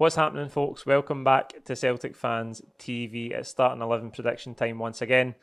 What's happening, folks? Welcome back to Celtic Fans TV. It's starting 11 prediction time once again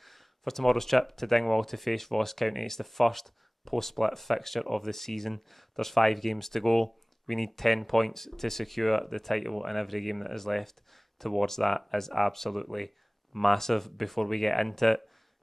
for tomorrow's trip to Dingwall to face Ross County. It's the first post split fixture of the season. There's five games to go. We need 10 points to secure the title, and every game that is left towards that is absolutely massive. Before we get into it,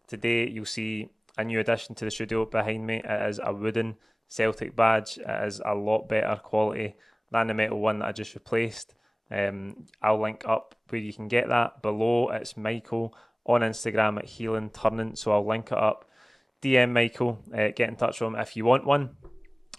today you'll see a new addition to the studio behind me. It is a wooden Celtic badge, it is a lot better quality than the metal one that I just replaced. Um, I'll link up where you can get that below. It's Michael on Instagram at Heilan Turning, so I'll link it up. DM Michael, uh, get in touch with him if you want one,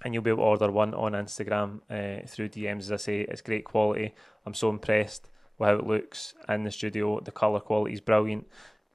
and you'll be able to order one on Instagram uh, through DMs. As I say, it's great quality. I'm so impressed with how it looks in the studio. The colour quality is brilliant.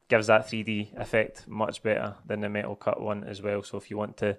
Gives that 3D effect much better than the metal cut one as well. So if you want to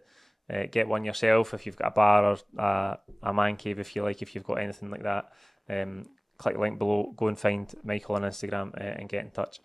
uh, get one yourself, if you've got a bar or a man cave, if you like, if you've got anything like that, um, click the link below, go and find Michael on Instagram uh, and get in touch.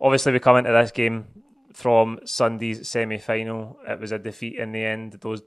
Obviously, we come into this game from Sunday's semi final. It was a defeat in the end. Those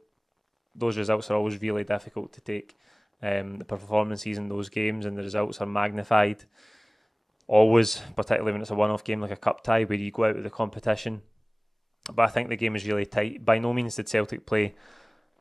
those results are always really difficult to take. Um, the performances in those games and the results are magnified. Always, particularly when it's a one off game like a cup tie where you go out of the competition. But I think the game is really tight. By no means did Celtic play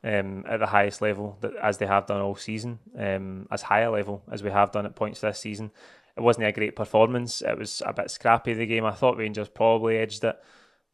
um, at the highest level that, as they have done all season, um, as high a level as we have done at points this season. It wasn't a great performance. It was a bit scrappy the game. I thought Rangers probably edged it.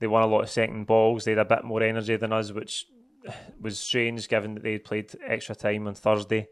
They won a lot of second balls. They had a bit more energy than us, which was strange given that they played extra time on Thursday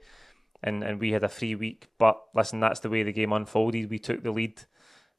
and, and we had a free week. But listen, that's the way the game unfolded. We took the lead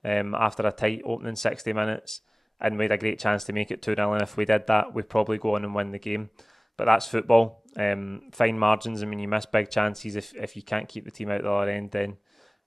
um, after a tight opening 60 minutes and we had a great chance to make it 2 0. And if we did that, we'd probably go on and win the game but that's football. Um, fine margins. I mean, you miss big chances if, if you can't keep the team out the other end. Then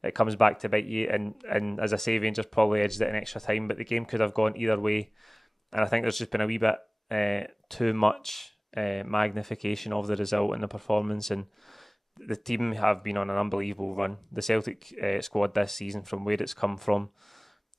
it comes back to bite you. And and as I say, Rangers probably edged it in extra time, but the game could have gone either way. And I think there's just been a wee bit uh, too much uh, magnification of the result and the performance. And the team have been on an unbelievable run. The Celtic uh, squad this season, from where it's come from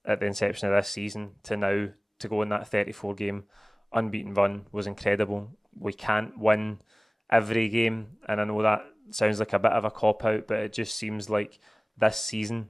at the inception of this season to now, to go in that 34 game unbeaten run was incredible we can't win every game. And I know that sounds like a bit of a cop out, but it just seems like this season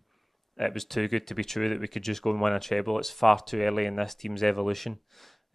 it was too good to be true that we could just go and win a treble. It's far too early in this team's evolution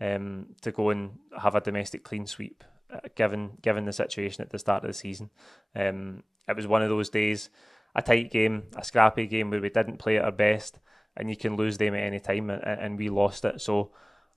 um, to go and have a domestic clean sweep, uh, given given the situation at the start of the season. Um, it was one of those days, a tight game, a scrappy game where we didn't play at our best, and you can lose them at any time, and, and we lost it. So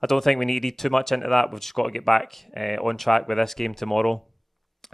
I don't think we need to read too much into that. We've just got to get back uh, on track with this game tomorrow.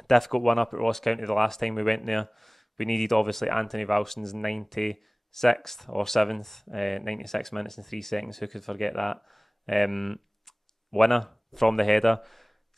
Difficult one up at Ross County the last time we went there. We needed obviously Anthony Ralston's 96th or 7th, uh, 96 minutes and 3 seconds. Who could forget that? Um, winner from the header.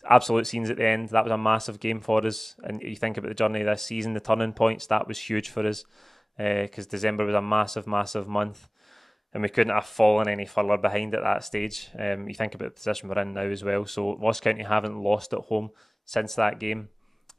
Absolute scenes at the end. That was a massive game for us. And you think about the journey this season, the turning points, that was huge for us because uh, December was a massive, massive month and we couldn't have fallen any further behind at that stage. Um, you think about the position we're in now as well. So Ross County haven't lost at home since that game,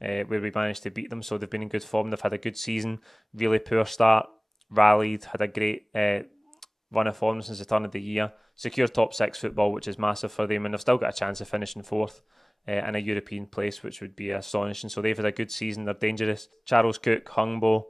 uh, where we managed to beat them. So they've been in good form. They've had a good season. Really poor start. Rallied. Had a great uh, run of form since the turn of the year. Secure top six football, which is massive for them, and they've still got a chance of finishing fourth. Uh, in a European place, which would be astonishing. So they've had a good season. They're dangerous. Charles Cook, Hungbo,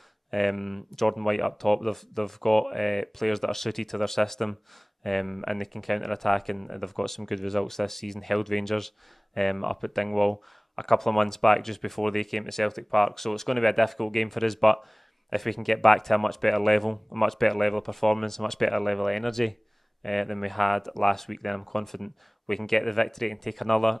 um, Jordan White up top, they've they've got uh, players that are suited to their system, um, and they can counter attack, and they've got some good results this season. Held Rangers um, up at Dingwall a couple of months back, just before they came to Celtic Park. So it's going to be a difficult game for us, but if we can get back to a much better level, a much better level of performance, a much better level of energy uh, than we had last week, then I'm confident we can get the victory and take another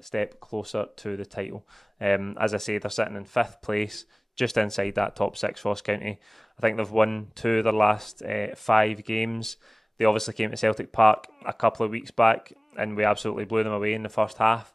step closer to the title. Um, as I say, they're sitting in fifth place, just inside that top six Ross County. I think they've won two of their last uh, five games. They obviously came to Celtic Park a couple of weeks back and we absolutely blew them away in the first half.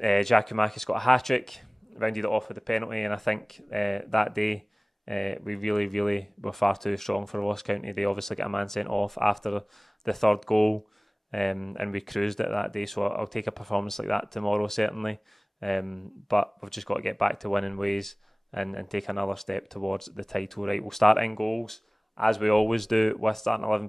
Uh, Giakoumakis got a hat trick, rounded it off with a penalty, and I think uh, that day uh, we really, really were far too strong for Ross County. They obviously got a man sent off after the third goal, um, and we cruised it that day. So I'll take a performance like that tomorrow, certainly. Um, but we've just got to get back to winning ways and, and take another step towards the title. Right, we'll start in goals as we always do with starting eleven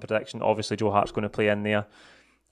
prediction. Obviously, Joe Hart's going to play in there.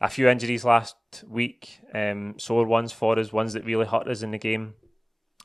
A few injuries last week, um, sore ones for us, ones that really hurt us in the game.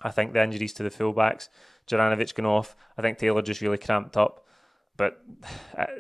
I think the injuries to the fullbacks, Juranovic going off. I think Taylor just really cramped up. But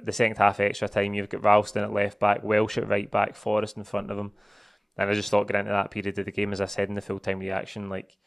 the second half extra time, you've got Ralston at left back, Welsh at right back, Forrest in front of him. And I just thought getting into that period of the game, as I said in the full time reaction, like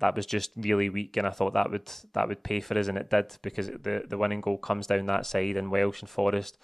that was just really weak, and I thought that would that would pay for us, and it did because the the winning goal comes down that side, and Welsh and Forrest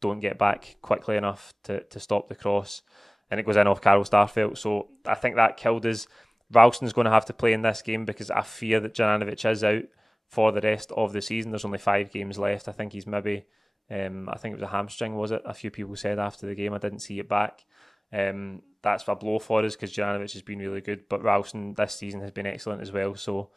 don't get back quickly enough to to stop the cross, and it goes in off Carl Starfelt. So I think that killed us. Ralston's going to have to play in this game because I fear that Juranovic is out for the rest of the season. There's only five games left. I think he's maybe, um, I think it was a hamstring, was it? A few people said after the game. I didn't see it back. Um, that's a blow for us because Juranovic has been really good, but Ralston this season has been excellent as well. So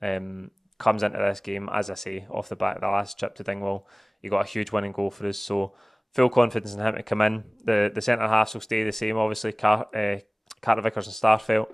um, comes into this game, as I say, off the back, of the last trip to Dingwall, he got a huge winning goal for us. So full confidence in him to come in. The the centre halves will stay the same, obviously. Car, uh, Carter Vickers and Starfelt.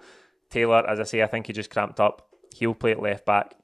Taylor, as I say, I think he just cramped up. He'll play at left back.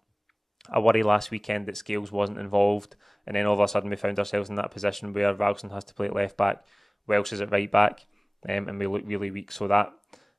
I worry last weekend that Scales wasn't involved, and then all of a sudden we found ourselves in that position where Ralston has to play at left back, Welsh is at right back, um, and we look really weak. So that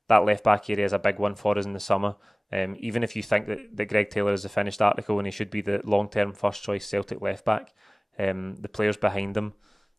that left back area is a big one for us in the summer. Um, even if you think that, that Greg Taylor is a finished article and he should be the long term first choice Celtic left back, um, the players behind him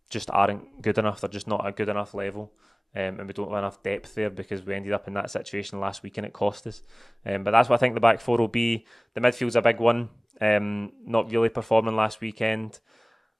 just aren't good enough. They're just not a good enough level. Um, and we don't have enough depth there because we ended up in that situation last week and it cost us. Um, but that's what I think the back four will be. The midfield's a big one. Um, not really performing last weekend.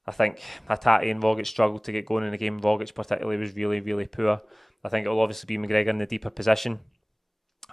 I think Hatate and Rogic struggled to get going in the game. Rogic particularly was really, really poor. I think it will obviously be McGregor in the deeper position.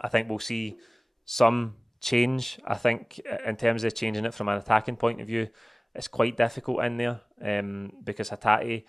I think we'll see some change. I think in terms of changing it from an attacking point of view, it's quite difficult in there um, because Hatate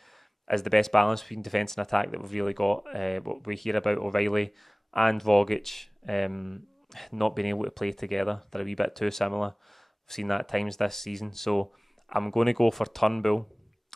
is the best balance between defence and attack that we've really got. Uh, what we hear about O'Riley and Rogic um, not being able to play together, they're a wee bit too similar. I've seen that at times this season. So I'm going to go for Turnbull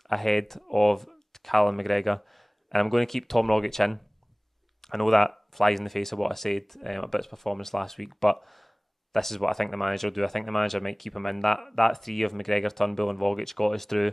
ahead of Callum McGregor, and I'm going to keep Tom Rogic in. I know that flies in the face of what I said um, about his performance last week, but this is what I think the manager will do. I think the manager might keep him in. That that three of McGregor, Turnbull, and Rogic got us through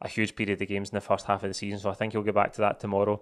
a huge period of games in the first half of the season. So I think he'll get back to that tomorrow.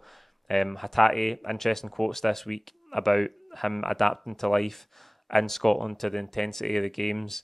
Um, Hatate, interesting quotes this week about him adapting to life in Scotland to the intensity of the games,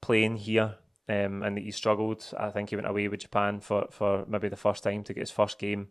playing here, um, and that he struggled. I think he went away with Japan for, for maybe the first time to get his first game,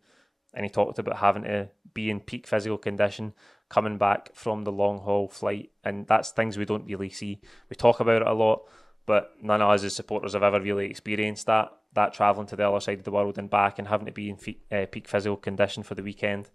and he talked about having to be in peak physical condition coming back from the long haul flight, and that's things we don't really see. We talk about it a lot, but none of us as supporters have ever really experienced that that travelling to the other side of the world and back and having to be in fe- uh, peak physical condition for the weekend.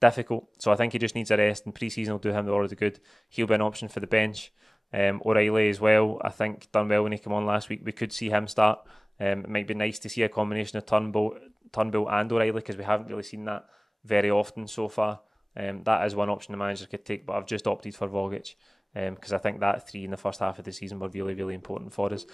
Difficult. So I think he just needs a rest, and pre-season will do him the order of good. He'll be an option for the bench. Um, O'Riley as well. I think done well when he came on last week. We could see him start. Um, it might be nice to see a combination of Turnbull, Turnbull and O'Riley because we haven't really seen that very often so far. Um, that is one option the manager could take, but I've just opted for Rogic because um, I think that three in the first half of the season were really, really important for us.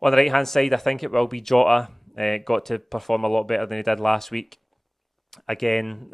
On the right hand side, I think it will be Jota. Uh, got to perform a lot better than he did last week. Again,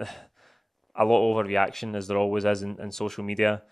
a lot of overreaction as there always is in, in social media.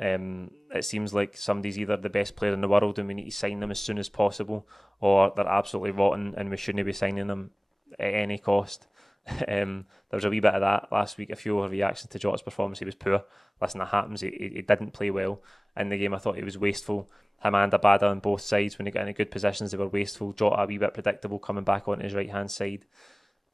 Um, it seems like somebody's either the best player in the world and we need to sign them as soon as possible, or they're absolutely rotten and we shouldn't be signing them at any cost. um, there was a wee bit of that last week. A few overreactions to Jota's performance. He was poor. Listen, that happens. He, he didn't play well in the game. I thought he was wasteful him and Abada on both sides when they got in good positions, they were wasteful. Jota a wee bit predictable coming back on his right hand side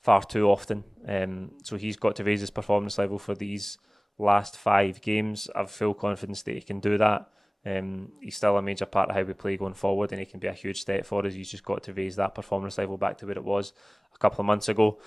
far too often. Um, so he's got to raise his performance level for these last five games. I've full confidence that he can do that. Um, he's still a major part of how we play going forward, and he can be a huge step for us. He's just got to raise that performance level back to where it was a couple of months ago.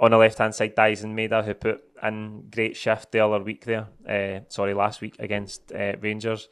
On the left hand side, Daizen Maeda, who put in great shift the other week there, uh, sorry, last week against uh, Rangers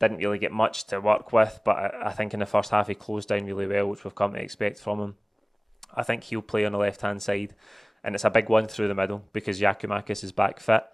didn't really get much to work with, but I, I, think in the first half he closed down really well, which we've come to expect from him. I think he'll play on the left hand side, and it's a big one through the middle because Giakoumakis is back fit.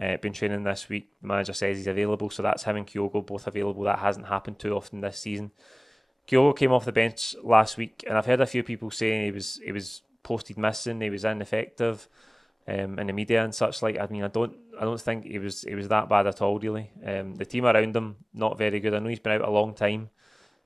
Uh, been training this week. The manager says he's available, so that's him and Kyogo both available. That hasn't happened too often this season. Kyogo came off the bench last week, and I've heard a few people saying he was he was posted missing, he was ineffective um, in the media and such like. I mean, I don't, I don't think he was, he was that bad at all. Really, um, the team around him not very good. I know he's been out a long time.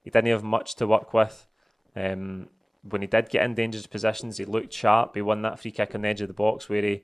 He didn't have much to work with. Um, when he did get in dangerous positions, he looked sharp. He won that free kick on the edge of the box where he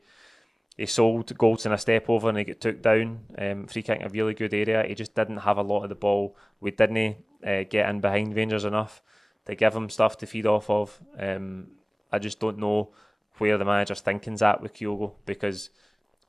he sold Goldson a step over and he got took down. Um, free kick in a really good area. He just didn't have a lot of the ball. We didn't uh, get in behind Rangers enough to give him stuff to feed off of. Um, I just don't know where the manager's thinking's at with Kyogo because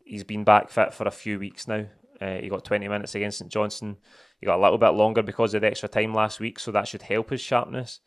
he's been back fit for a few weeks now. Uh, he got 20 minutes against St Johnstone. He got a little bit longer because of the extra time last week, so that should help his sharpness.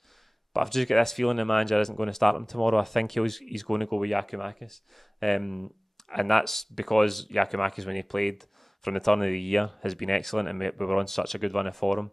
But I've just got this feeling the manager isn't going to start him tomorrow. I think he's he's going to go with Giakoumakis. Um, and that's because Giakoumakis, when he played from the turn of the year, has been excellent, and we, we were on such a good run for him.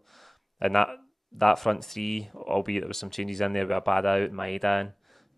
And that that front three, albeit there was some changes in there with Abada out, Maidan,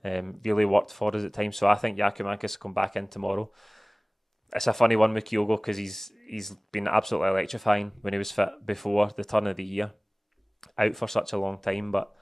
um, really worked for us at times. So I think Giakoumakis will come back in tomorrow. It's a funny one with Kyogo because he's he's been absolutely electrifying when he was fit before the turn of the year, out for such a long time. But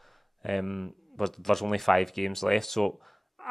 um, there's only five games left, so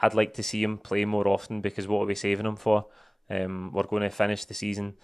I'd like to see him play more often because what are we saving him for? Um, we're going to finish the season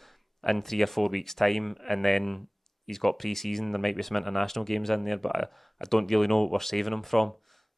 in three or four weeks' time, and then he's got pre-season. There might be some international games in there, but I, I don't really know what we're saving him from.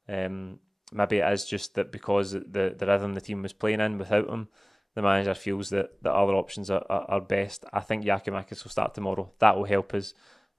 Um, maybe it is just that because the the rhythm the team was playing in without him, the manager feels that the other options are, are, are best. I think Giakoumakis will start tomorrow. That will help us.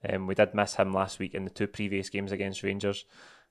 Um, we did miss him last week in the two previous games against Rangers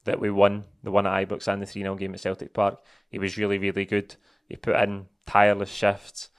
that we won, the one at Ibrox and the 3 0 game at Celtic Park. He was really, really good. He put in tireless shifts,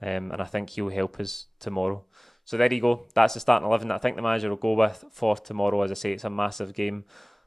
um, and I think he'll help us tomorrow. So there you go. That's the starting 11 that I think the manager will go with for tomorrow. As I say, it's a massive game.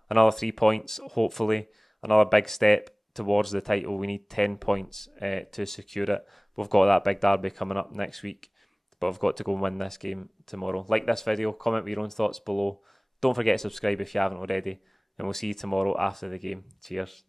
Another three points, hopefully. Another big step towards the title. We need 10 points uh, to secure it. We've got that big derby coming up next week, but I've got to go and win this game tomorrow. Like this video, comment with your own thoughts below. Don't forget to subscribe if you haven't already, and we'll see you tomorrow after the game. Cheers.